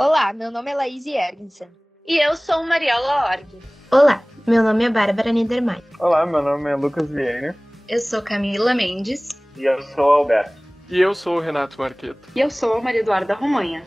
Olá, meu nome é Laís Ergensen. E eu sou Mariola Org. Olá, meu nome é Bárbara Niedermayer. Olá, meu nome é Lucas Vieira. Eu sou Camila Mendes. E eu sou Alberto. E eu sou o Renato Marqueto. E eu sou a Maria Eduarda Romanha.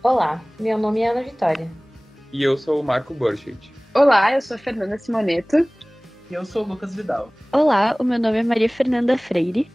Olá, meu nome é Ana Vitória. E eu sou o Marco Borchet. Olá, eu sou a Fernanda Simoneto. E eu sou o Lucas Vidal. Olá, o meu nome é Maria Fernanda Freire.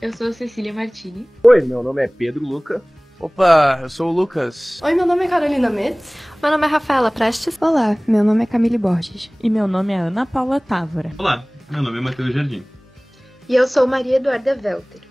Eu sou a Cecília Martini. Oi, meu nome é Pedro Luca. Opa, eu sou o Lucas. Oi, meu nome é Carolina Metz. Meu nome é Rafaela Prestes. Olá, meu nome é Camille Borges. E meu nome é Ana Paula Távora. Olá, meu nome é Matheus Jardim. E eu sou Maria Eduarda Welter.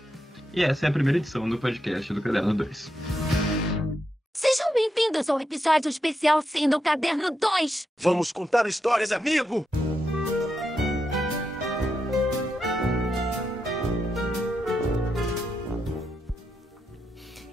E essa é a primeira edição do podcast do Caderno 2. Sejam bem-vindos ao episódio especial Sim do Caderno 2. Vamos contar histórias, amigo!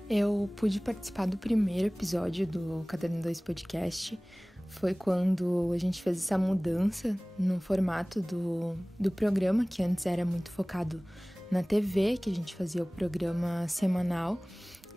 Eu pude participar do primeiro episódio do Caderno 2 Podcast. Foi quando a gente fez essa mudança no formato do, do programa, que antes era muito focado na TV, que a gente fazia o programa semanal.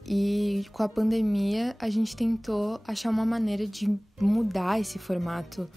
E com a pandemia, a gente tentou achar uma maneira de mudar esse formato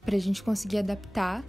para a gente conseguir adaptar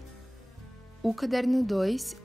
o Caderno 2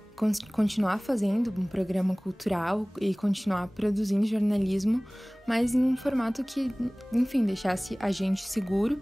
continuar fazendo um programa cultural e continuar produzindo jornalismo, mas em um formato que, enfim, deixasse a gente seguro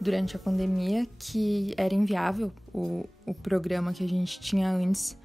durante a pandemia, que era inviável o, o programa que a gente tinha antes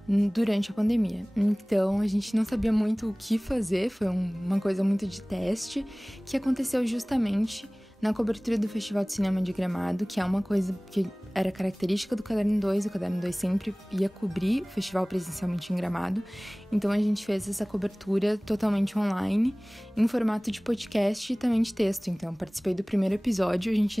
durante a pandemia. Então a gente não sabia muito o que fazer, foi um, uma coisa muito de teste que aconteceu justamente na cobertura do Festival de Cinema de Gramado, que é uma coisa que era característica do Caderno 2, o Caderno 2 sempre ia cobrir o festival presencialmente em Gramado. Então a gente fez essa cobertura totalmente online, em formato de podcast e também de texto. Então participei do primeiro episódio, a gente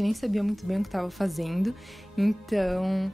nem sabia muito bem o que estava fazendo. Então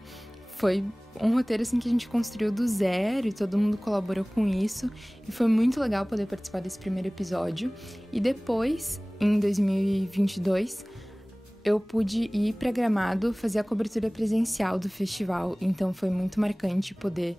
foi um roteiro assim que a gente construiu do zero e todo mundo colaborou com isso. E foi muito legal poder participar desse primeiro episódio. E depois em 2022, eu pude ir para Gramado fazer a cobertura presencial do festival, então foi muito marcante poder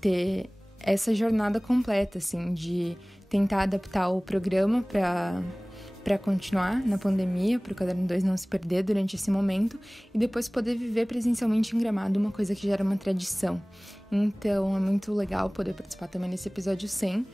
ter essa jornada completa, assim, de tentar adaptar o programa para para continuar na pandemia, para o Caderno 2 não se perder durante esse momento e depois poder viver presencialmente em Gramado, uma coisa que já era uma tradição. Então é muito legal poder participar também desse episódio 100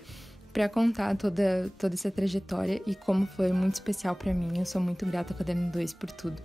para contar toda, toda essa trajetória e como foi muito especial para mim. Eu sou muito grata ao Caderno 2 por tudo.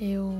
Eu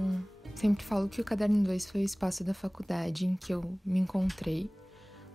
sempre falo que o Caderno 2 foi o espaço da faculdade em que eu me encontrei.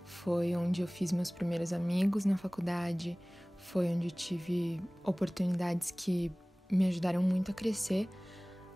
Foi onde eu fiz meus primeiros amigos na faculdade, foi onde eu tive oportunidades que me ajudaram muito a crescer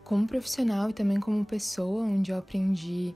como profissional e também como pessoa, onde eu aprendi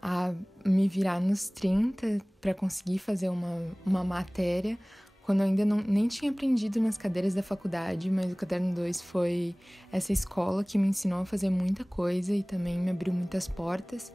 a me virar nos 30 para conseguir fazer uma, uma matéria, quando eu ainda não, nem tinha aprendido nas cadeiras da faculdade, mas o Caderno 2 foi essa escola que me ensinou a fazer muita coisa e também me abriu muitas portas,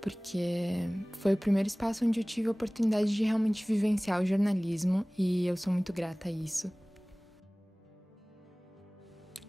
porque foi o primeiro espaço onde eu tive a oportunidade de realmente vivenciar o jornalismo e eu sou muito grata a isso.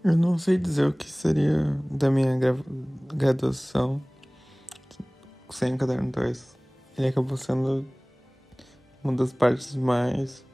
Eu não sei dizer o que seria da minha graduação sem o Caderno 2. Ele acabou sendo uma das partes mais,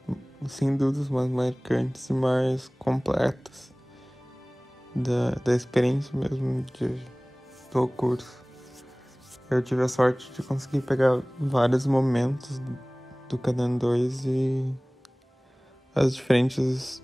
sem dúvidas, mais marcantes e mais completas da, da experiência mesmo de, do curso. Eu tive a sorte de conseguir pegar vários momentos do Caderno 2 e as diferentes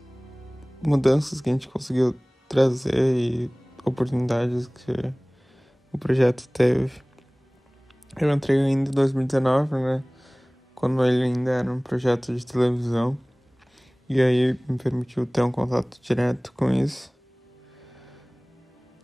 mudanças que a gente conseguiu trazer e oportunidades que o projeto teve. Eu entrei ainda em 2019, né? Quando ele ainda era um projeto de televisão. E aí me permitiu ter um contato direto com isso.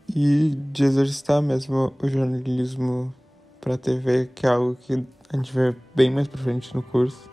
E de exercitar mesmo o jornalismo para TV, que é algo que a gente vê bem mais pra frente no curso.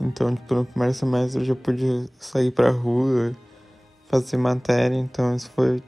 Então, tipo, no primeiro semestre eu já pude sair pra rua, fazer matéria, então isso foi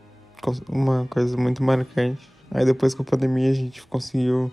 uma coisa muito marcante. Aí depois com a pandemia a gente conseguiu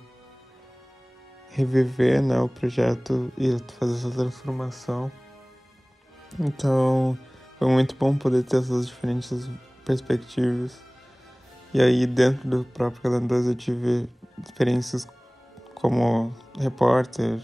reviver né, o projeto e fazer essa transformação. Então foi muito bom poder ter essas diferentes perspectivas. E aí dentro do próprio Calendário eu tive experiências como repórter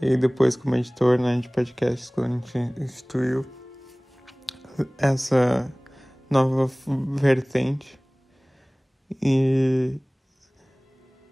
e depois como editor né, de podcasts quando a gente instituiu essa nova vertente. E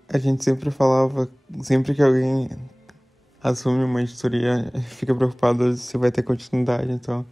a gente sempre falava, sempre que alguém assume uma editoria, fica preocupado se vai ter continuidade. Então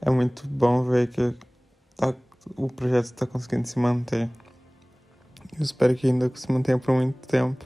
é muito bom ver que tá, o projeto está conseguindo se manter. Eu espero que ainda se mantenha por muito tempo.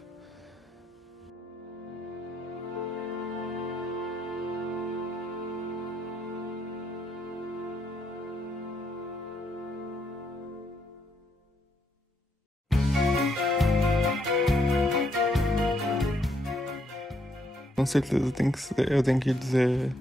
Certeza tem que ser, eu tenho que dizer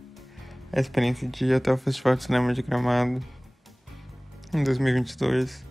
a experiência de ir até o Festival de Cinema de Gramado em 2022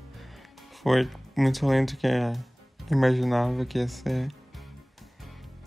foi muito lento que eu imaginava que ia ser.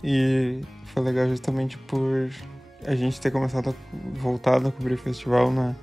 E foi legal justamente por a gente ter começado a voltado a cobrir o festival na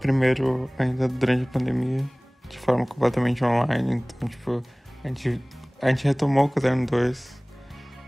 primeiro ainda durante a pandemia, de forma completamente online. Então, tipo, a gente, a gente retomou o caderno 2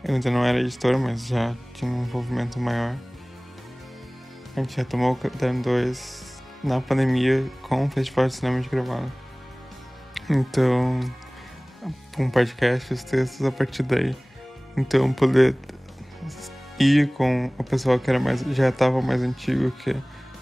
eu ainda não era editor, mas já tinha um envolvimento maior. A gente retomou o Caderno 2 na pandemia com o Festival de Cinema de Gravado. Então, um podcast, os textos a partir daí. Então, poder ir com o pessoal que era mais, já estava mais antigo, que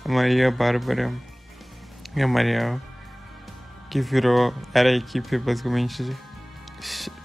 a Maria, a Bárbara e a Mariel, que virou, era a equipe basicamente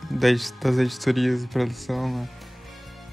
das editorias de produção, né?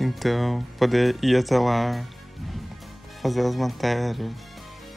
Então, poder ir até lá, fazer as matérias,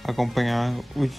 acompanhar o,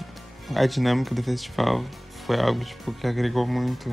a dinâmica do festival foi algo tipo, que agregou muito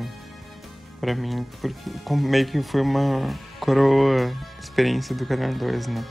para mim, porque meio que foi uma coroa experiência do Canal 2, né?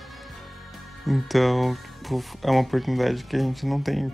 Então, tipo, é uma oportunidade que a gente não tem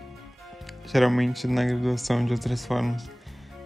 geralmente na graduação de outras formas.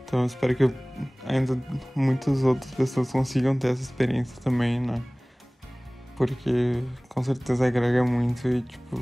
Então eu espero que ainda muitas outras pessoas consigam ter essa experiência também, né? Porque com certeza agrega muito e tipo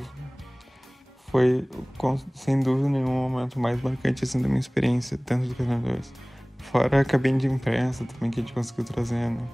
foi com, sem dúvida nenhum o momento mais marcante assim da minha experiência dentro do Canal 2. Fora a cabine de imprensa também que a gente conseguiu trazer, né?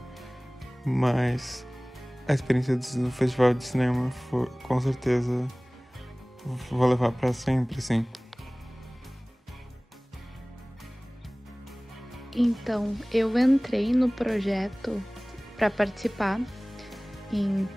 Mas a experiência do festival de cinema foi, com certeza vou levar para sempre, sim. Então, eu entrei no projeto para participar em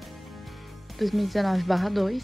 2019/2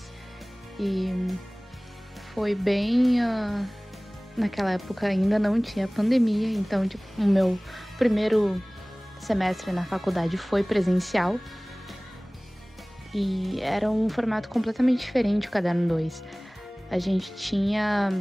e foi bem uh, naquela época ainda não tinha pandemia, então tipo, o meu primeiro semestre na faculdade foi presencial e era um formato completamente diferente o caderno 2. A gente tinha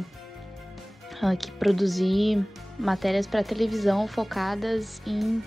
uh, que produzir matérias para televisão focadas em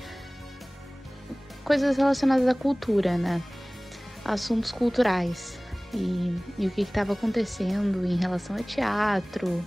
coisas relacionadas à cultura, né? Assuntos culturais. E, e o que estava acontecendo em relação a teatro,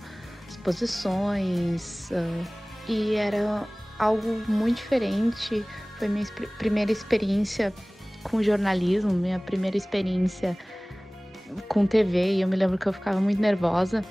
exposições. Uh, e era algo muito diferente. Foi minha primeira experiência com jornalismo, minha primeira experiência com TV. E eu me lembro que eu ficava muito nervosa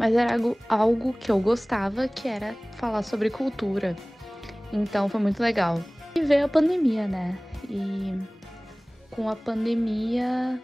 mas era algo, algo que eu gostava, que era falar sobre cultura. Então foi muito legal. E veio a pandemia, né? E com a pandemia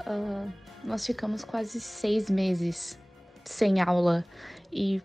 uh, nós ficamos quase seis meses sem aula e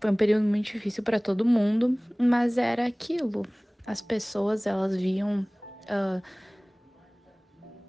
foi um período muito difícil para todo mundo, mas era aquilo. As pessoas elas viam uh,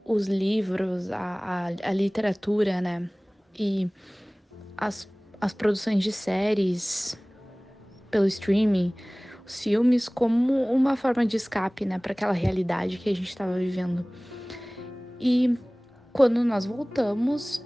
os livros, a, a, a literatura, né? E as, as produções de séries pelo streaming, os filmes, como uma forma de escape, né, para aquela realidade que a gente estava vivendo. E quando nós voltamos,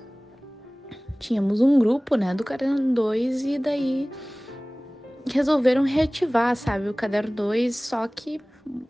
tínhamos um grupo, né, do Caderno 2 e daí resolveram reativar, sabe, o Caderno 2, só que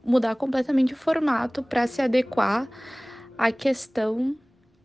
mudar completamente o formato para se adequar à questão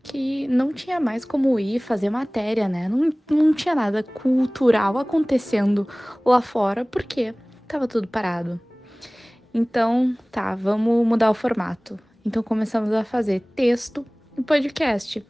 que não tinha mais como ir fazer matéria, né? Não, não tinha nada cultural acontecendo lá fora, porque tava tudo parado. Então, tá, vamos mudar o formato. Então começamos a fazer texto e podcast.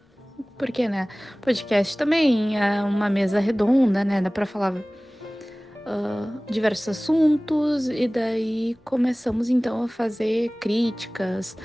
Porque, né? Podcast também é uma mesa redonda, né? Dá pra falar uh, diversos assuntos, e daí começamos então a fazer críticas.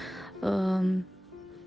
Uh,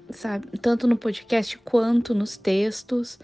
sabe? Tanto no podcast quanto nos textos.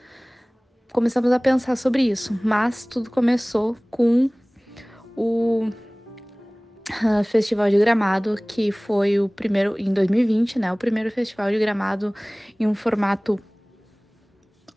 começamos a pensar sobre isso, mas tudo começou com o uh, Festival de Gramado, que foi o primeiro, em 2020, né? O primeiro festival de gramado em um formato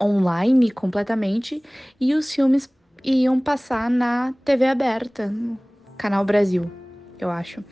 online completamente, e os filmes iam passar na TV aberta, no Canal Brasil, eu acho.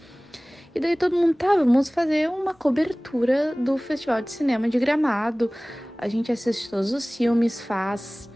E daí todo mundo tá, vamos fazer uma cobertura do Festival de Cinema de Gramado. A gente assiste todos os filmes, faz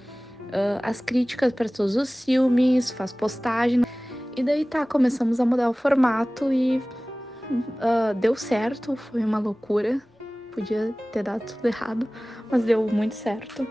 uh, as críticas para todos os filmes, faz postagem. E daí tá, começamos a mudar o formato e uh, deu certo, foi uma loucura. Podia ter dado tudo errado, mas deu muito certo.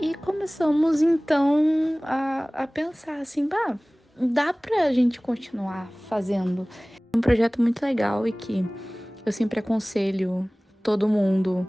E começamos então a, a pensar assim, bah, dá pra gente continuar fazendo. Um projeto muito legal e que eu sempre aconselho todo mundo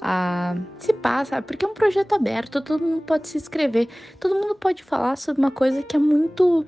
a se passar, porque é um projeto aberto, todo mundo pode se inscrever, todo mundo pode falar sobre uma coisa que é muito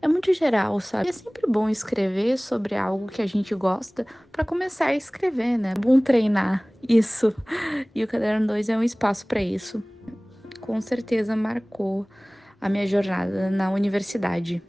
é muito geral, sabe? É sempre bom escrever sobre algo que a gente gosta para começar a escrever, né? É bom treinar isso. E o Caderno 2 é um espaço para isso. Com certeza marcou a minha jornada na universidade.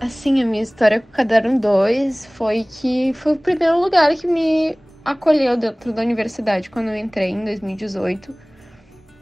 Assim, a minha história com o Caderno 2 foi que foi o primeiro lugar que me acolheu dentro da universidade quando eu entrei em 2018.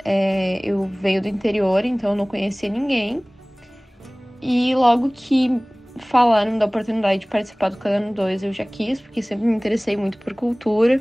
É, eu venho do interior, então eu não conhecia ninguém. E logo que falaram da oportunidade de participar do Caderno 2, eu já quis, porque sempre me interessei muito por cultura.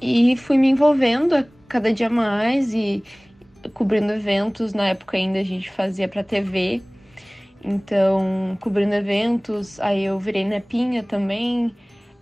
E fui me envolvendo a cada dia mais e cobrindo eventos. Na época ainda a gente fazia para TV então, cobrindo eventos, aí eu virei nepinha também,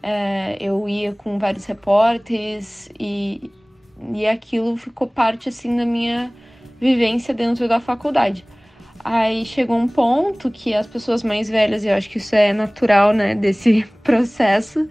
é, eu ia com vários repórteres e, e aquilo ficou parte, assim, da minha vivência dentro da faculdade. Aí chegou um ponto que as pessoas mais velhas, e eu acho que isso é natural, né, desse processo,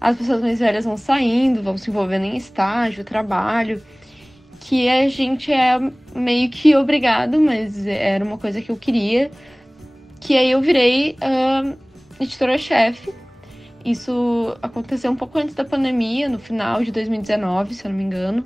as pessoas mais velhas vão saindo, vão se envolvendo em estágio, trabalho, que a gente é meio que obrigado, mas era uma coisa que eu queria, que aí eu virei uh, editora-chefe. Isso aconteceu um pouco antes da pandemia, no final de 2019, se eu não me engano.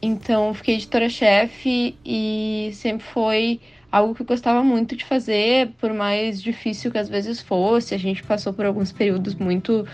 Então, fiquei editora-chefe e sempre foi algo que eu gostava muito de fazer, por mais difícil que às vezes fosse. A gente passou por alguns períodos muito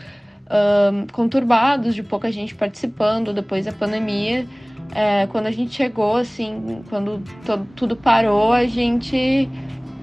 conturbados, de pouca gente participando depois da pandemia. É, quando a gente chegou, assim, quando tudo parou, a gente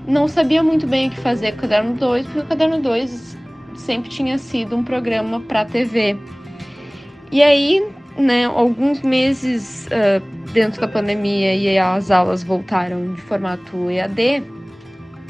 não sabia muito bem o que fazer com o Caderno 2, porque o Caderno 2 sempre tinha sido um programa para TV. E aí, né, alguns meses uh, dentro da pandemia e as aulas voltaram de formato EAD,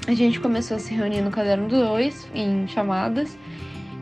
a gente começou a se reunir no Caderno 2 em chamadas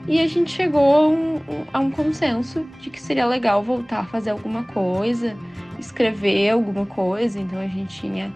e a gente chegou a um, a um consenso de que seria legal voltar a fazer alguma coisa, escrever alguma coisa. Então a gente tinha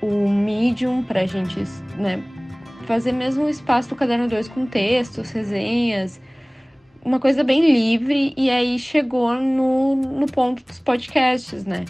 o Medium para a gente né, fazer mesmo o espaço do Caderno 2 com textos, resenhas, uma coisa bem livre, e aí chegou no, no ponto dos podcasts, né?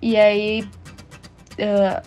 E aí uh,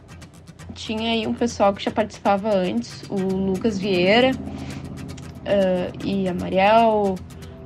tinha aí um pessoal que já participava antes, o Lucas Vieira uh, e a Mariel,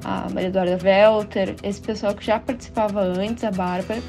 a Maria Eduarda Welter, esse pessoal que já participava antes, a Bárbara.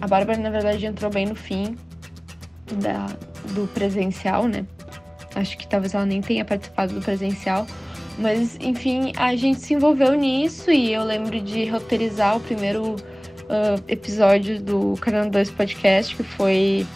A Bárbara, na verdade, entrou bem no fim, da, do presencial, né? Acho que talvez ela nem tenha participado do presencial. Mas, enfim, a gente se envolveu nisso e eu lembro de roteirizar o primeiro uh, episódio do Canal 2 Podcast, que foi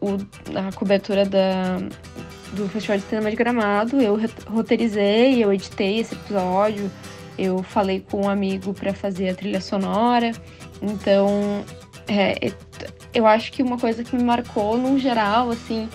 o, a cobertura da, do Festival de Cinema de Gramado. Eu roteirizei, eu editei esse episódio, eu falei com um amigo para fazer a trilha sonora. Então, é, eu acho que uma coisa que me marcou, no geral, assim,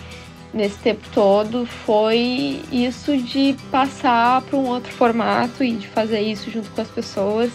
nesse tempo todo foi isso de passar para um outro formato e de fazer isso junto com as pessoas.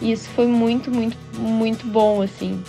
E isso foi muito, muito, muito bom, assim.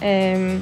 É,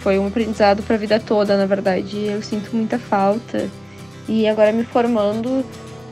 foi um aprendizado para a vida toda, na verdade. Eu sinto muita falta. E agora me formando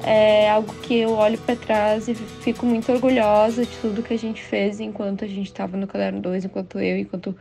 é algo que eu olho para trás e fico muito orgulhosa de tudo que a gente fez enquanto a gente estava no Caderno 2, enquanto eu, enquanto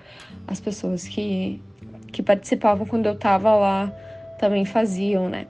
as pessoas que, que participavam quando eu estava lá também faziam, né?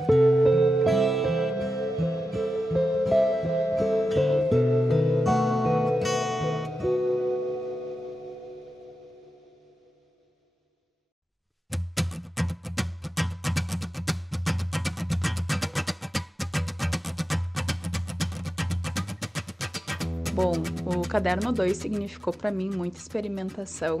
Bom, o Caderno 2 significou para mim muita experimentação.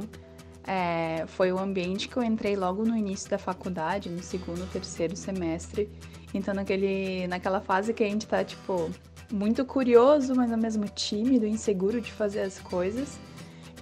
É, foi o ambiente que eu entrei logo no início da faculdade, no segundo, terceiro semestre. Então, naquele, naquela fase que a gente tá, tipo, muito curioso, mas ao mesmo tímido, inseguro de fazer as coisas.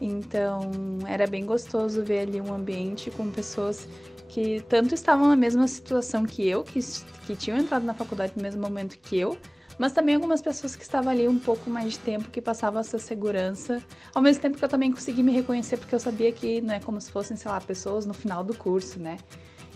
Então, era bem gostoso ver ali um ambiente com pessoas que tanto estavam na mesma situação que eu, que, que tinham entrado na faculdade no mesmo momento que eu, mas também algumas pessoas que estavam ali um pouco mais de tempo, que passavam essa segurança, ao mesmo tempo que eu também consegui me reconhecer, porque eu sabia que não é como se fossem, sei lá, pessoas no final do curso, né?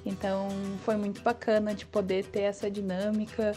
Então foi muito bacana de poder ter essa dinâmica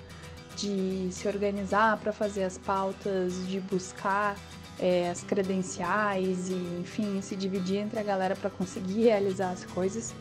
de se organizar para fazer as pautas, de buscar é, as credenciais e, enfim, se dividir entre a galera para conseguir realizar as coisas.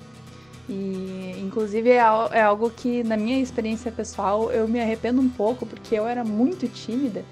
E, inclusive, é, é algo que, na minha experiência pessoal, eu me arrependo um pouco, porque eu era muito tímida.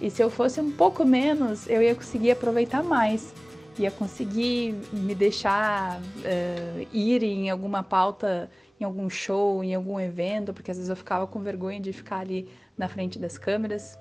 E se eu fosse um pouco menos, eu ia conseguir aproveitar mais. Ia conseguir me deixar uh, ir em alguma pauta, em algum show, em algum evento, porque às vezes eu ficava com vergonha de ficar ali na frente das câmeras.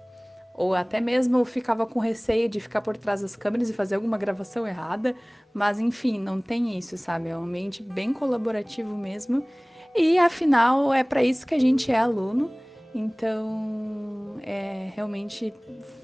Ou até mesmo ficava com receio de ficar por trás das câmeras e fazer alguma gravação errada. Mas enfim, não tem isso, sabe? É um ambiente bem colaborativo mesmo. E afinal, é para isso que a gente é aluno. Então, é, realmente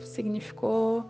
significou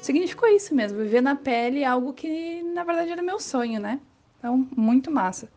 significou isso mesmo, viver na pele algo que na verdade era meu sonho, né? Então, muito massa.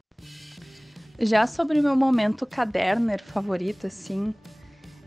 Já sobre o meu momento caderner favorito, assim,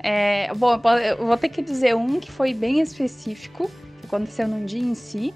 é, bom, eu vou ter que dizer um que foi bem específico, que aconteceu num dia em si,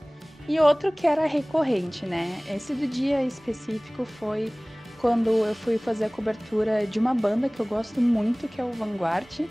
e outro que era recorrente, né? Esse do dia específico foi quando eu fui fazer a cobertura de uma banda que eu gosto muito, que é o Vanguard.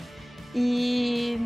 E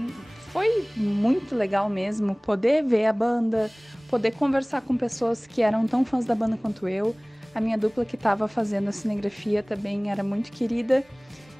foi muito legal mesmo poder ver a banda, poder conversar com pessoas que eram tão fãs da banda quanto eu. A minha dupla que estava fazendo a cinegrafia também era muito querida.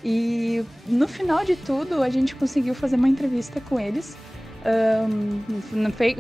E no final de tudo, a gente conseguiu fazer uma entrevista com eles. Um,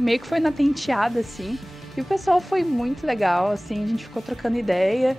meio que foi na tenteada, assim. E o pessoal foi muito legal, assim, a gente ficou trocando ideia.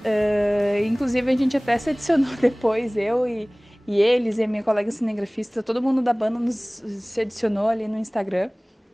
Uh, inclusive, a gente até se adicionou depois, eu e, e eles e a minha colega cinegrafista, todo mundo da banda nos, se adicionou ali no Instagram.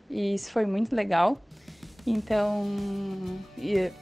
E isso foi muito legal. Então,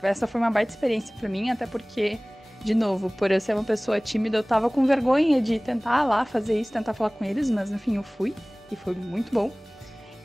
essa foi uma baita experiência para mim, até porque, de novo, por eu ser uma pessoa tímida, eu tava com vergonha de tentar lá fazer isso, tentar falar com eles, mas enfim, eu fui e foi muito bom.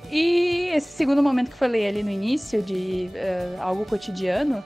E esse segundo momento que eu falei ali no início, de uh, algo cotidiano,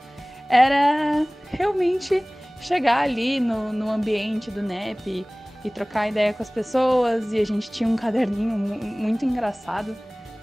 era realmente chegar ali no, no ambiente do NEP e trocar ideia com as pessoas. E a gente tinha um caderninho muito engraçado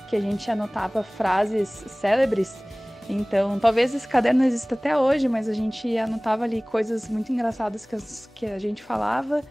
que a gente anotava frases célebres. Então, talvez esse caderno exista até hoje, mas a gente anotava ali coisas muito engraçadas que, as, que a gente falava,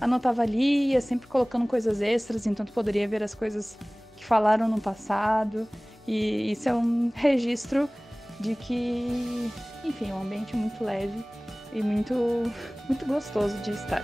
anotava ali, ia sempre colocando coisas extras, então tu poderia ver as coisas que falaram no passado. E isso é um registro de que, enfim, é um ambiente muito leve e muito, muito gostoso de estar.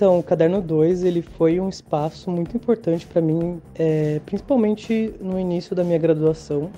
Então, o Caderno 2 ele foi um espaço muito importante para mim, é, principalmente no início da minha graduação.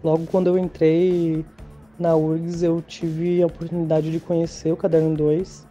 Logo quando eu entrei na URGS, eu tive a oportunidade de conhecer o Caderno 2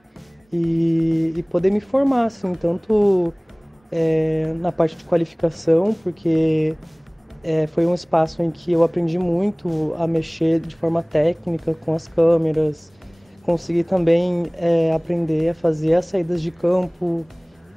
e, e poder me formar, assim, tanto é, na parte de qualificação, porque é, foi um espaço em que eu aprendi muito a mexer de forma técnica com as câmeras, consegui também é, aprender a fazer as saídas de campo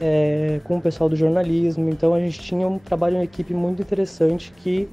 é, com o pessoal do jornalismo. Então a gente tinha um trabalho em equipe muito interessante que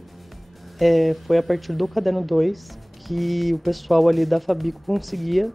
é, foi a partir do Caderno 2 que o pessoal ali da Fabico conseguia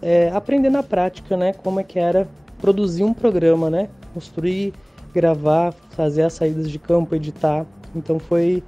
é, aprender na prática, né, como é que era produzir um programa, né, construir, gravar, fazer as saídas de campo, editar. Então foi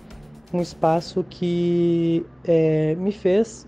um espaço que é, me fez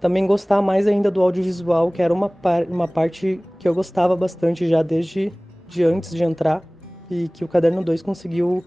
também gostar mais ainda do audiovisual, que era uma, par uma parte que eu gostava bastante já desde de antes de entrar e que o Caderno 2 conseguiu,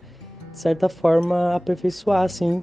de certa forma, aperfeiçoar assim,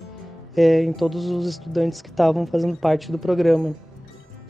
é, em todos os estudantes que estavam fazendo parte do programa.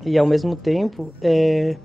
E ao mesmo tempo, é,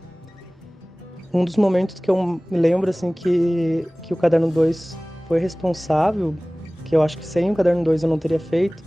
um dos momentos que eu me lembro assim que, que o Caderno 2 foi responsável, que eu acho que sem o Caderno 2 eu não teria feito,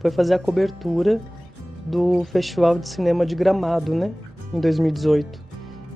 foi fazer a cobertura do Festival de Cinema de Gramado, né, em 2018.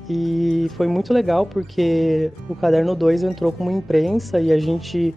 E foi muito legal porque o Caderno 2 entrou como imprensa e a gente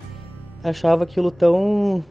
achava aquilo tão,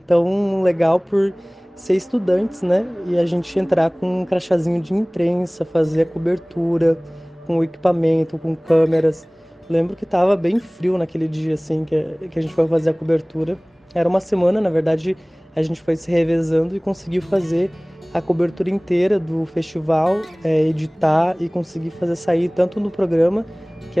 tão legal por ser estudantes, né? E a gente entrar com um crachazinho de imprensa, fazer a cobertura com o equipamento, com câmeras. Lembro que estava bem frio naquele dia, assim, que, que a gente foi fazer a cobertura. Era uma semana, na verdade, a gente foi se revezando e conseguiu fazer a cobertura inteira do festival, é, editar e conseguir fazer sair tanto no programa, que,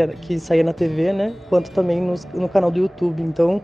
era, que saía na TV, né, quanto também no, no canal do YouTube. Então,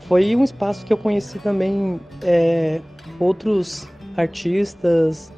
foi um espaço que eu conheci também é, outros artistas,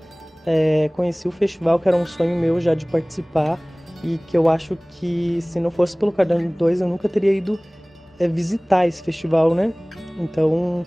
é, conheci o festival, que era um sonho meu já de participar, e que eu acho que se não fosse pelo Caderno 2 eu nunca teria ido é, visitar esse festival, né? Então,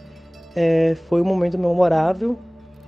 é, foi um momento memorável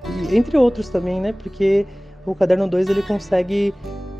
e, entre outros também, né? Porque o Caderno 2 ele consegue,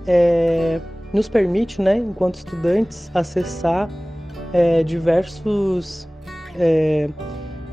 é, nos permite, né, enquanto estudantes, acessar é, diversos, é,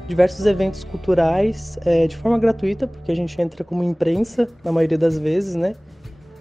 diversos eventos culturais é, de forma gratuita, porque a gente entra como imprensa na maioria das vezes, né?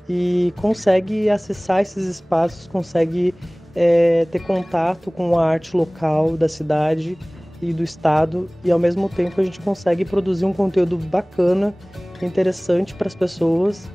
E consegue acessar esses espaços, consegue é, ter contato com a arte local da cidade e do Estado e ao mesmo tempo a gente consegue produzir um conteúdo bacana, interessante para as pessoas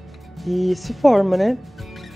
e se forma, né?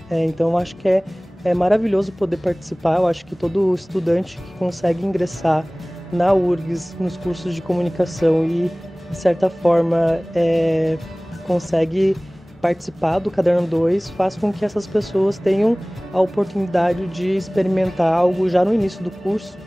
É, então acho que é, é maravilhoso poder participar. Eu acho que todo estudante que consegue ingressar na URGS, nos cursos de comunicação e de certa forma é, consegue participar do Caderno 2 faz com que essas pessoas tenham a oportunidade de experimentar algo já no início do curso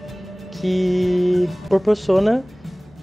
que proporciona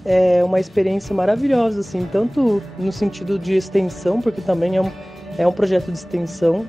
é, uma experiência maravilhosa, assim, tanto no sentido de extensão, porque também é um, é um projeto de extensão,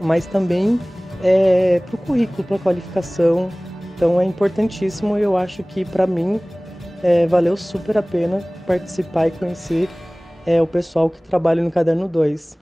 mas também é, para o currículo, para a qualificação. Então é importantíssimo e eu acho que para mim é, valeu super a pena participar e conhecer é, o pessoal que trabalha no Caderno 2.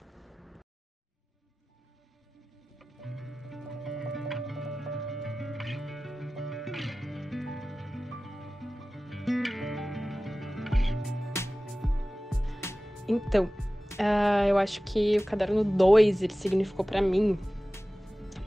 Então, uh, eu acho que o caderno 2 ele significou para mim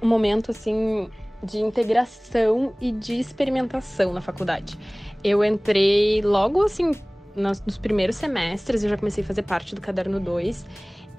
um momento assim de integração e de experimentação na faculdade. Eu entrei logo assim nos, primeiros semestres, eu já comecei a fazer parte do caderno 2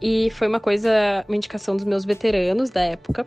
e foi uma coisa, uma indicação dos meus veteranos da época.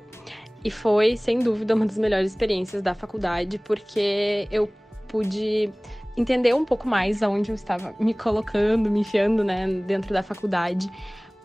E foi, sem dúvida, uma das melhores experiências da faculdade, porque eu pude entender um pouco mais aonde eu estava me colocando, me enfiando, né, dentro da faculdade,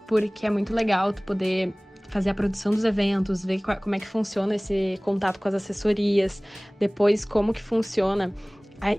porque é muito legal tu poder fazer a produção dos eventos, ver como é que funciona esse contato com as assessorias, depois como que funciona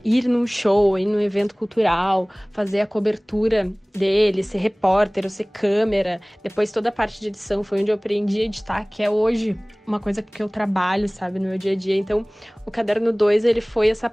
ir num show, ir num evento cultural, fazer a cobertura dele, ser repórter ou ser câmera. Depois toda a parte de edição foi onde eu aprendi a editar, que é hoje uma coisa que eu trabalho, sabe, no meu dia a dia. Então, o caderno 2, ele foi essa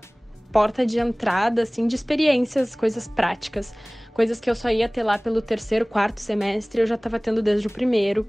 porta de entrada, assim, de experiências, coisas práticas, coisas que eu só ia ter lá pelo terceiro, quarto semestre, eu já estava tendo desde o primeiro.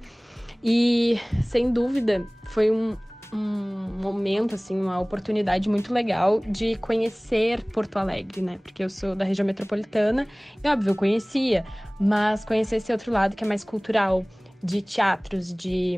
E, sem dúvida, foi um, um momento, assim, uma oportunidade muito legal de conhecer Porto Alegre, né? Porque eu sou da região metropolitana e, óbvio, eu conhecia, mas conhecer esse outro lado que é mais cultural, de teatros, de,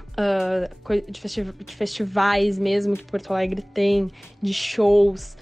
uh, de, de festivais mesmo que Porto Alegre tem, de shows,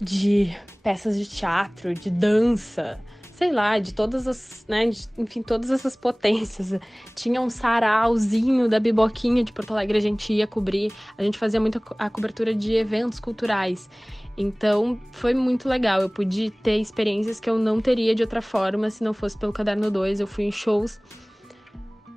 de peças de teatro, de dança sei lá, de todas as, né, de, enfim, todas essas potências. Tinha um sarauzinho da Biboquinha de Porto Alegre, a gente ia cobrir, a gente fazia muito a cobertura de eventos culturais. Então, foi muito legal. Eu pude ter experiências que eu não teria de outra forma se não fosse pelo Caderno 2. Eu fui em shows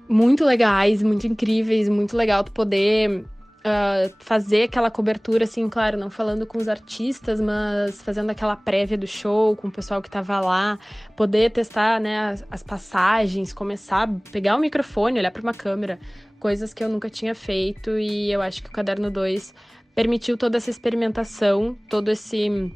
muito legais, muito incríveis, muito legal tu poder uh, fazer aquela cobertura, assim, claro, não falando com os artistas, mas fazendo aquela prévia do show, com o pessoal que tava lá, poder testar, né, as, as passagens, começar a pegar o microfone, olhar para uma câmera, coisas que eu nunca tinha feito e eu acho que o Caderno 2 permitiu toda essa experimentação, todo esse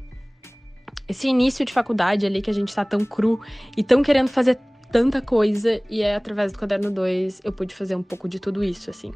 esse início de faculdade ali que a gente tá tão cru e tão querendo fazer tanta coisa e é através do caderno 2 eu pude fazer um pouco de tudo isso assim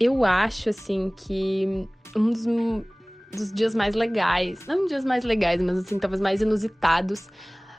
eu acho, assim, que um dos, dos dias mais legais, não dias mais legais, mas assim, talvez mais inusitados,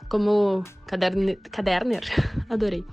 como caderne, caderner, adorei.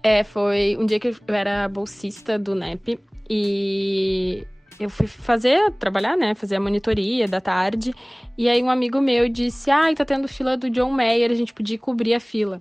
É, foi um dia que eu era bolsista do NEP e eu fui fazer, trabalhar, né? Fazer a monitoria da tarde. E aí um amigo meu disse: Ah, tá tendo fila do John Mayer, a gente podia cobrir a fila.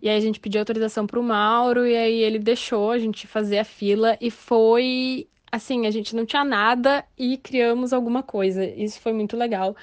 E aí a gente pediu autorização pro Mauro, e aí ele deixou a gente fazer a fila, e foi assim, a gente não tinha nada e criamos alguma coisa. Isso foi muito legal,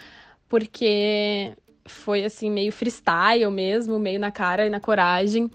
porque foi assim, meio freestyle mesmo, meio na cara e na coragem.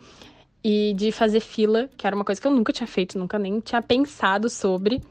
E de fazer fila, que era uma coisa que eu nunca tinha feito, nunca nem tinha pensado sobre.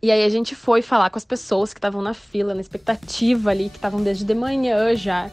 E aí a gente foi falar com as pessoas que estavam na fila, na expectativa ali, que estavam desde de manhã já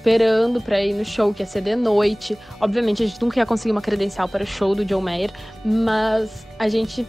esperando para ir no show que ia ser de noite. Obviamente a gente nunca ia conseguir uma credencial para o show do Joe Mayer, mas a gente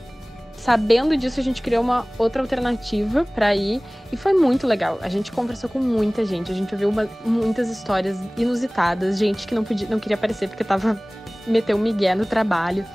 sabendo disso a gente criou uma outra alternativa para ir e foi muito legal. A gente conversou com muita gente, a gente ouviu uma, muitas histórias inusitadas, gente que não podia, não queria aparecer porque tava meteu um migué no trabalho.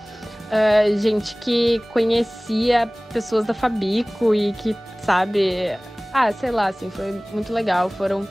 Uh, gente que conhecia pessoas da Fabico e que, sabe, ah, sei lá, assim, foi muito legal. Foram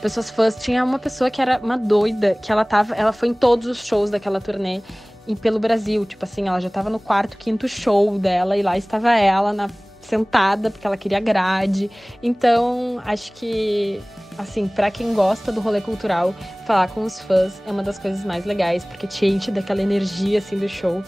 pessoas fãs. Tinha uma pessoa que era uma doida, que ela tava. Ela foi em todos os shows daquela turnê e pelo Brasil. Tipo assim, ela já tava no quarto, quinto show dela e lá estava ela na sentada porque ela queria grade. Então, acho que assim, para quem gosta do rolê cultural, falar com os fãs é uma das coisas mais legais, porque te enche daquela energia assim do show.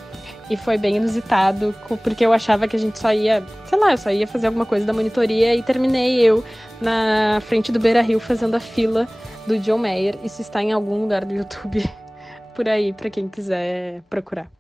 E foi bem inusitado, porque eu achava que a gente só ia, sei lá, eu só ia fazer alguma coisa da monitoria e terminei eu na frente do Beira Rio fazendo a fila do John Mayer. Isso está em algum lugar do YouTube por aí para quem quiser procurar.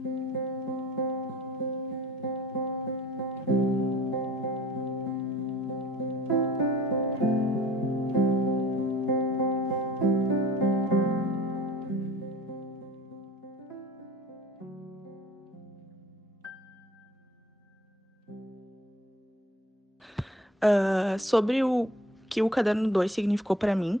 Uh, sobre o que o Caderno 2 significou para mim,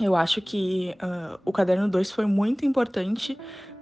eu acho que uh, o Caderno 2 foi muito importante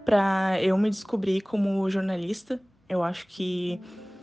para eu me descobrir como jornalista. Eu acho que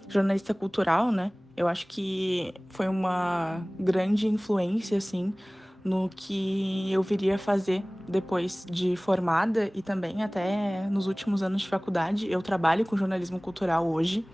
jornalista cultural, né? Eu acho que foi uma grande influência, assim, no que eu viria fazer depois de formada e também até nos últimos anos de faculdade. Eu trabalho com jornalismo cultural hoje.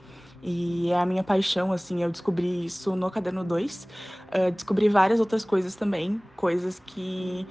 E é a minha paixão, assim, eu descobri isso no Caderno 2. Uh, ah, descobri várias outras coisas também, coisas que...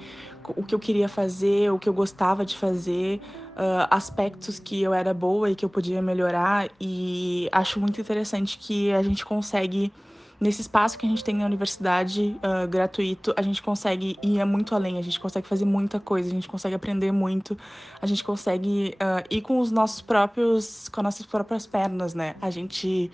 o que eu queria fazer, o que eu gostava de fazer, uh, aspectos que eu era boa e que eu podia melhorar. E acho muito interessante que a gente consegue nesse espaço que a gente tem na universidade uh, gratuito, a gente consegue ir muito além, a gente consegue fazer muita coisa, a gente consegue aprender muito, a gente consegue uh, ir com os nossos próprios, com as nossas próprias pernas, né? A gente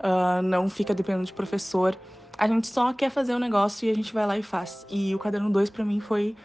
uh, não fica dependendo de professor, a gente só quer fazer um negócio e a gente vai lá e faz. E o caderno 2 para mim foi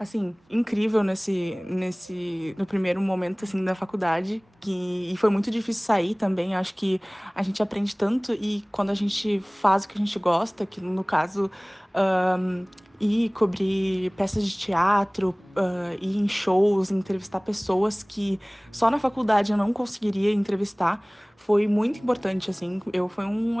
assim, incrível nesse, nesse, no primeiro momento, assim, da faculdade, que, e foi muito difícil sair também, acho que a gente aprende tanto e quando a gente faz o que a gente gosta, que no caso, um, ir cobrir peças de teatro, uh, ir em shows, entrevistar pessoas que só na faculdade eu não conseguiria entrevistar, foi muito importante, assim, eu, foi um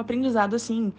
aprendizado, assim,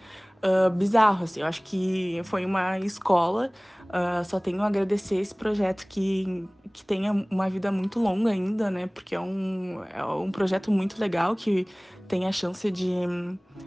uh, bizarro, assim, eu acho que foi uma escola Uh, só tenho a agradecer esse projeto que, que tenha uma vida muito longa ainda, né? Porque é um, é um projeto muito legal que tem a chance de,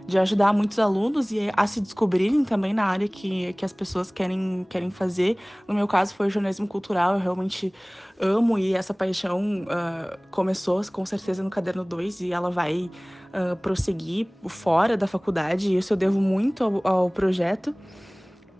de ajudar muitos alunos e a se descobrirem também na área que, que as pessoas querem, querem fazer. No meu caso, foi jornalismo cultural, eu realmente amo e essa paixão uh, começou com certeza no Caderno 2 e ela vai uh, prosseguir fora da faculdade. E isso eu devo muito ao, ao projeto.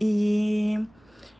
E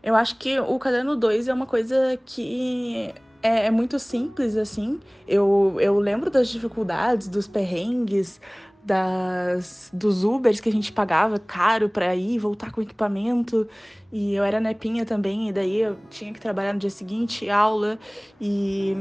eu acho que o caderno 2 é uma coisa que é, é, muito simples, assim. Eu, eu lembro das dificuldades, dos perrengues, das, dos Ubers que a gente pagava caro para ir voltar com equipamento. E eu era nepinha também, e daí eu tinha que trabalhar no dia seguinte, aula. E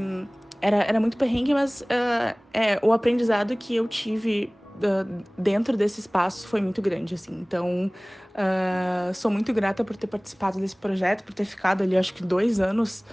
era, era muito perrengue, mas uh, é, o aprendizado que eu tive uh, dentro desse espaço foi muito grande, assim. Então, Uh, sou muito grata por ter participado desse projeto, por ter ficado ali, acho que dois anos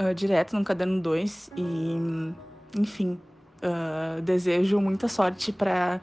uh, direto no Caderno 2. E, enfim, uh, desejo muita sorte para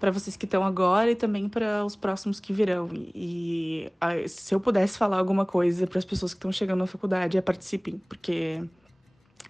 para vocês que estão agora e também para os próximos que virão. E, e se eu pudesse falar alguma coisa para as pessoas que estão chegando na faculdade, é participem, porque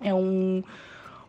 é um,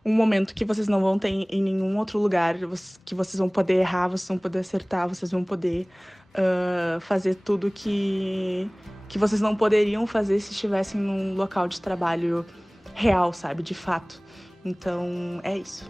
um momento que vocês não vão ter em nenhum outro lugar, que vocês vão poder errar, vocês vão poder acertar, vocês vão poder uh, fazer tudo que, que vocês não poderiam fazer se estivessem num local de trabalho real, sabe? De fato. Então, é isso.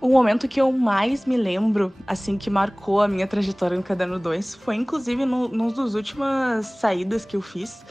O momento que eu mais me lembro, assim, que marcou a minha trajetória no Caderno 2, foi inclusive num dos últimas saídas que eu fiz.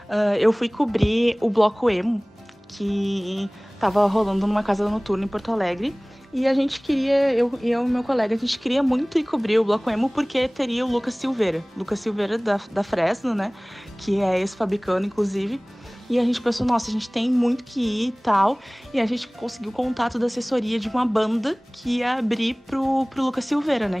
Uh, eu fui cobrir o Bloco Emo, que estava rolando numa casa noturna em Porto Alegre. E a gente queria, eu e e meu colega, a gente queria muito ir cobrir o Bloco Emo porque teria o Lucas Silveira. Lucas Silveira da, da Fresno, né? Que é esse fabricano, inclusive. E a gente pensou, nossa, a gente tem muito que ir e tal. E a gente conseguiu contato da assessoria de uma banda que ia abrir pro, pro Lucas Silveira, né?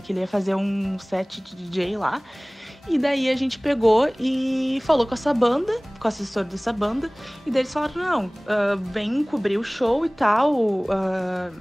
Que ele ia fazer um set de DJ lá. E daí a gente pegou e falou com essa banda, com o assessor dessa banda. E daí eles falaram, não, uh, vem cobrir o show e tal. Uh,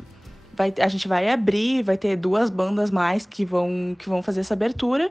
vai, a gente vai abrir, vai ter duas bandas mais que vão, que vão fazer essa abertura.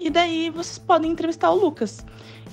E daí vocês podem entrevistar o Lucas.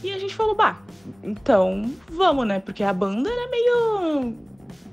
E a gente falou, bah, então vamos, né? Porque a banda era meio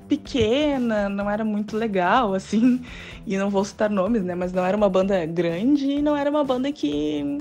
pequena, não era muito legal, assim. E não vou citar nomes, né? Mas não era uma banda grande e não era uma banda que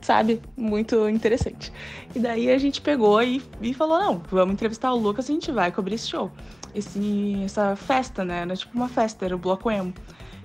sabe? Muito interessante. E daí a gente pegou e, e falou: não, vamos entrevistar o Lucas, a gente vai cobrir esse show esse, essa festa, né? Era tipo uma festa, era o Bloco Emo.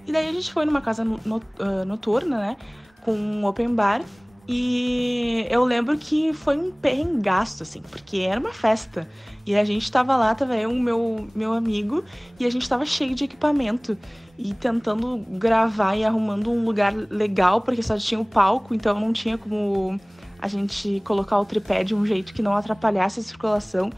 E daí a gente foi numa casa no, no, uh, noturna, né? Com um open bar. E eu lembro que foi um perrengaço, assim, porque era uma festa. E a gente tava lá, tava eu, meu, meu amigo, e a gente tava cheio de equipamento. E tentando gravar e arrumando um lugar legal, porque só tinha o palco, então não tinha como a gente colocar o tripé de um jeito que não atrapalhasse a circulação.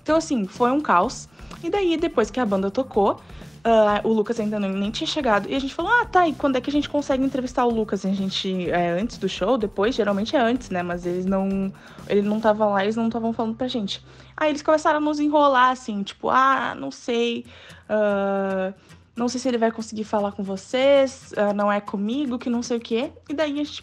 Então, assim, foi um caos. E daí, depois que a banda tocou, uh, o Lucas ainda não, nem tinha chegado. E a gente falou, ah, tá, e quando é que a gente consegue entrevistar o Lucas? A gente, é antes do show, depois? Geralmente é antes, né? Mas eles não... Ele não tava lá, eles não estavam falando pra gente. Aí eles começaram a nos enrolar, assim, tipo, ah, não sei... Uh, não sei se ele vai conseguir falar com vocês, uh, não é comigo, que não sei o quê. E daí a gente,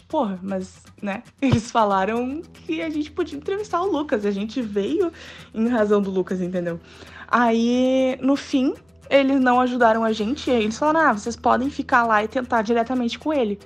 porra, mas, né? Eles falaram que a gente podia entrevistar o Lucas. A gente veio em razão do Lucas, entendeu? Aí, no fim, eles não ajudaram a gente. E eles falaram: ah, vocês podem ficar lá e tentar diretamente com ele.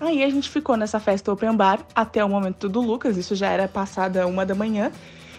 Aí a gente ficou nessa festa open bar até o momento do Lucas, isso já era passada uma da manhã.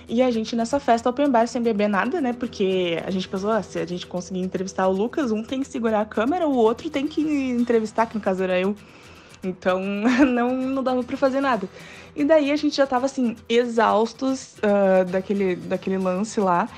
E a gente nessa festa open bar sem beber nada, né? Porque a gente pensou, ah, se a gente conseguir entrevistar o Lucas, um tem que segurar a câmera, o outro tem que entrevistar, que no caso era eu. Então não, não dava pra fazer nada. E daí a gente já tava assim, exaustos uh, daquele, daquele lance lá.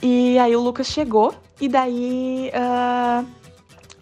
E aí o Lucas chegou, e daí uh,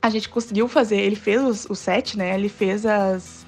a gente conseguiu fazer. Ele fez o, o set, né? Ele fez as,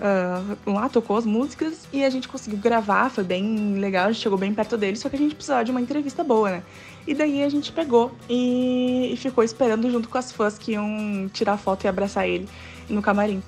uh, lá, tocou as músicas e a gente conseguiu gravar, foi bem legal, a gente chegou bem perto dele, só que a gente precisava de uma entrevista boa, né? E daí a gente pegou e, e ficou esperando junto com as fãs que iam tirar foto e abraçar ele no camarim.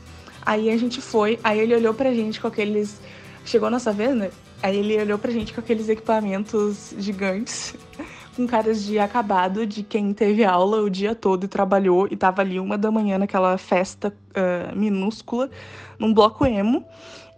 Aí a gente foi, aí ele olhou pra gente com aqueles. Chegou a nossa vez, né? Aí ele olhou pra gente com aqueles equipamentos gigantes, com caras de acabado de quem teve aula o dia todo e trabalhou e tava ali uma da manhã naquela festa uh, minúscula, num bloco emo.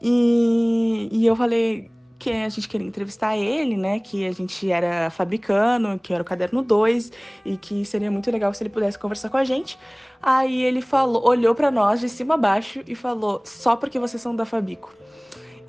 E, e eu falei, que a gente queria entrevistar ele, né? Que a gente era fabricano, que era o caderno 2 e que seria muito legal se ele pudesse conversar com a gente. Aí ele falou, olhou para nós de cima a baixo e falou: "Só porque vocês são da Fabico".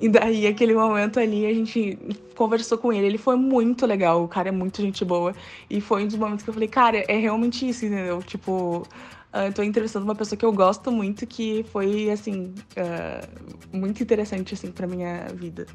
E daí, aquele momento ali, a gente conversou com ele. Ele foi muito legal, o cara é muito gente boa. E foi um dos momentos que eu falei, cara, é realmente isso, entendeu? Tipo, Uh, eu tô entrevistando uma pessoa que eu gosto muito, que foi, assim, uh, muito interessante, assim, pra minha vida.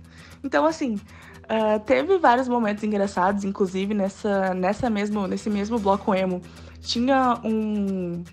Então, assim, uh, teve vários momentos engraçados, inclusive nessa, nessa mesmo, nesse mesmo bloco emo. Tinha um,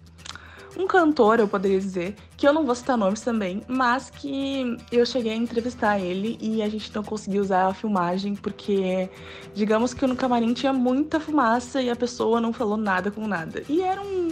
um cantor, eu poderia dizer, que eu não vou citar nomes também, mas que eu cheguei a entrevistar ele e a gente não conseguiu usar a filmagem porque, digamos que no camarim tinha muita fumaça e a pessoa não falou nada com nada. E era um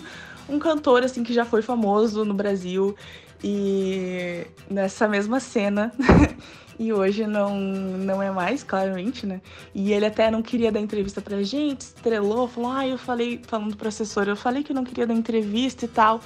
um cantor assim que já foi famoso no Brasil e nessa mesma cena e hoje não não é mais, claramente, né? E ele até não queria dar entrevista pra gente, estrelou, falou: "Ah, eu falei, falando pro assessor, eu falei que não queria dar entrevista e tal".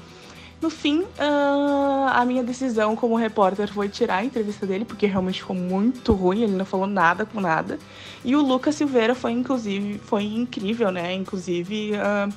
No fim, uh, a minha decisão como repórter foi tirar a entrevista dele, porque realmente ficou muito ruim, ele não falou nada com nada. E o Lucas Silveira foi, inclusive, foi incrível, né? Inclusive, uh,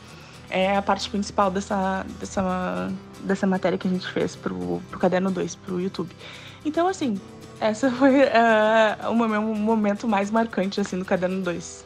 é a parte principal dessa, dessa, dessa matéria que a gente fez pro, pro Caderno 2, pro YouTube. Então, assim, essa foi uh, o meu momento mais marcante, assim, do Caderno 2.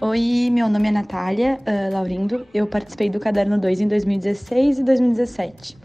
Oi, meu nome é Natália uh, Laurindo. Eu participei do Caderno 2 em 2016 e 2017.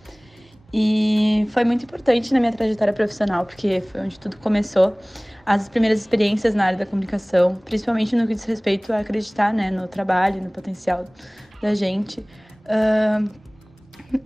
E foi muito importante na minha trajetória profissional, porque foi onde tudo começou. As primeiras experiências na área da comunicação, principalmente no que diz respeito a acreditar né, no trabalho, no potencial da gente, uh,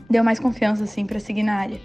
deu mais confiança assim, para seguir na área.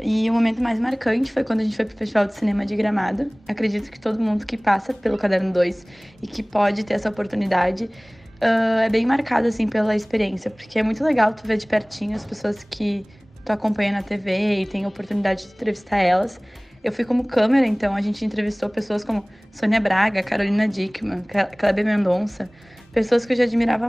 E o momento mais marcante foi quando a gente foi pro Festival de Cinema de Gramado. Acredito que todo mundo que passa pelo Caderno 2 e que pode ter essa oportunidade uh, é bem marcado, assim, pela experiência. Porque é muito legal tu ver de pertinho as pessoas que tu acompanha na TV e tem a oportunidade de entrevistar elas. Eu fui como câmera, então a gente entrevistou pessoas como Sônia Braga, Carolina Dickman, Kleber Mendonça, pessoas que eu já admirava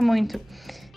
muito.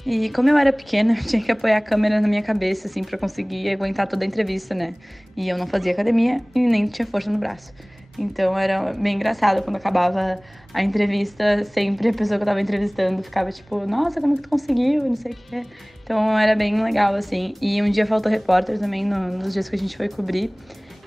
E como eu era pequena, eu tinha que apoiar a câmera na minha cabeça, assim, para conseguir aguentar toda a entrevista, né? E eu não fazia academia e nem tinha força no braço. Então era bem engraçado quando acabava a entrevista, sempre a pessoa que eu tava entrevistando ficava tipo, nossa, como que tu conseguiu? Não sei o que. Então era bem legal, assim. E um dia faltou repórter também no, nos dias que a gente foi cobrir.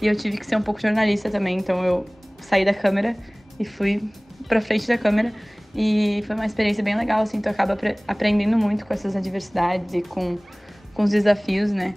E eu tive que ser um pouco jornalista também, então eu saí da câmera e fui pra frente da câmera e foi uma experiência bem legal, assim, tu acaba aprendendo muito com essas adversidades e com, com os desafios, né?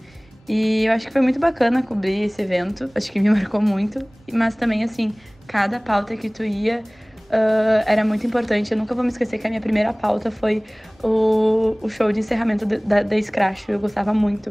E eu acho que foi muito bacana cobrir esse evento, acho que me marcou muito, mas também, assim, cada pauta que tu ia uh, era muito importante. Eu nunca vou me esquecer que a minha primeira pauta foi o, o show de encerramento da, da Scratch, eu gostava muito.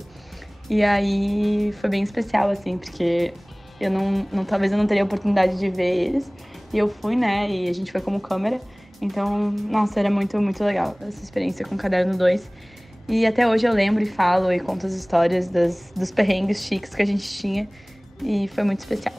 E aí foi bem especial, assim, porque eu não, não talvez eu não teria oportunidade de ver eles. E eu fui, né, e a gente foi como câmera. Então, nossa, era muito, muito legal essa experiência com o Caderno 2. E até hoje eu lembro e falo e conto as histórias das, dos perrengues chiques que a gente tinha. E foi muito especial.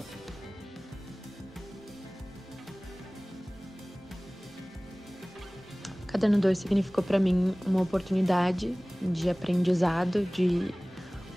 Caderno 2 significou para mim uma oportunidade de aprendizado, de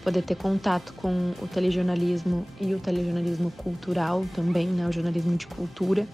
poder ter contato com o telejornalismo e o telejornalismo cultural também, né, o jornalismo de cultura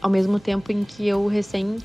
ao mesmo tempo em que eu recém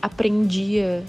aprendia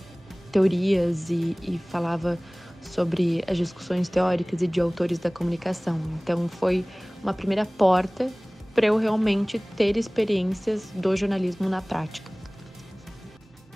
teorias e, e falava sobre as discussões teóricas e de autores da comunicação. Então foi uma primeira porta para eu realmente ter experiências do jornalismo na prática.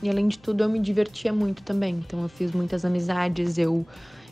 E além de tudo, eu me divertia muito também. Então eu fiz muitas amizades, eu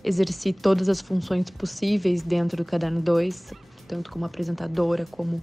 exerci todas as funções possíveis dentro do caderno 2. tanto como apresentadora, como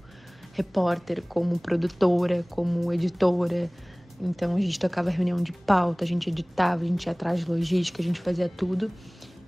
repórter, como produtora, como editora. Então a gente tocava reunião de pauta, a gente editava, a gente ia atrás de logística, a gente fazia tudo.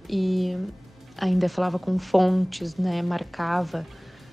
E ainda falava com fontes, né? Marcava.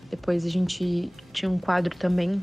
Depois a gente tinha um quadro também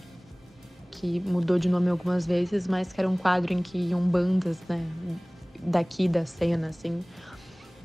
que mudou de nome algumas vezes, mas que era um quadro em que iam bandas, né? Daqui da cena, assim,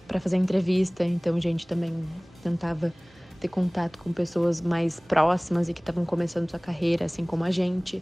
para fazer entrevista. Então a gente também tentava ter contato com pessoas mais próximas e que estavam começando sua carreira, assim como a gente.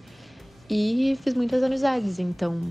E fiz muitas amizades, então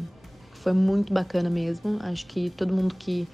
foi muito bacana mesmo. Acho que todo mundo que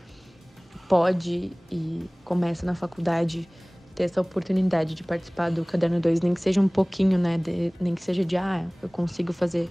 pode e começa na faculdade ter essa oportunidade de participar do Caderno 2, nem que seja um pouquinho, né? De, nem que seja de, ah, eu consigo fazer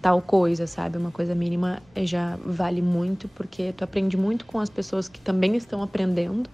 tal coisa, sabe? Uma coisa mínima já vale muito, porque tu aprende muito com as pessoas que também estão aprendendo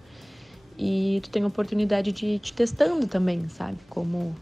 e tu tem a oportunidade de ir te testando também, sabe? Como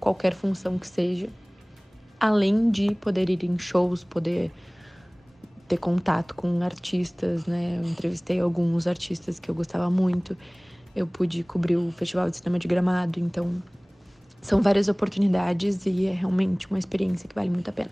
qualquer função que seja. Além de poder ir em shows, poder ter contato com artistas, né? Eu entrevistei alguns artistas que eu gostava muito. Eu pude cobrir o Festival de Cinema de Gramado, então são várias oportunidades e é realmente uma experiência que vale muito a pena.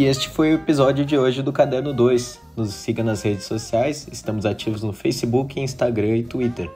E este foi o episódio de hoje do Caderno 2. Nos siga nas redes sociais, estamos ativos no Facebook, Instagram e Twitter.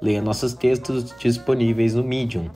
Leia nossos textos disponíveis no Medium.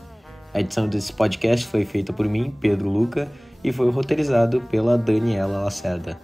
A edição desse podcast foi feita por mim, Pedro Luca, e foi roteirizado pela Daniela Lacerda.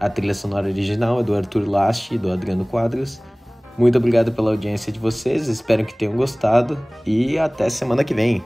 A trilha sonora original é do Arthur Last e do Adriano Quadros. Muito obrigado pela audiência de vocês, espero que tenham gostado e até semana que vem.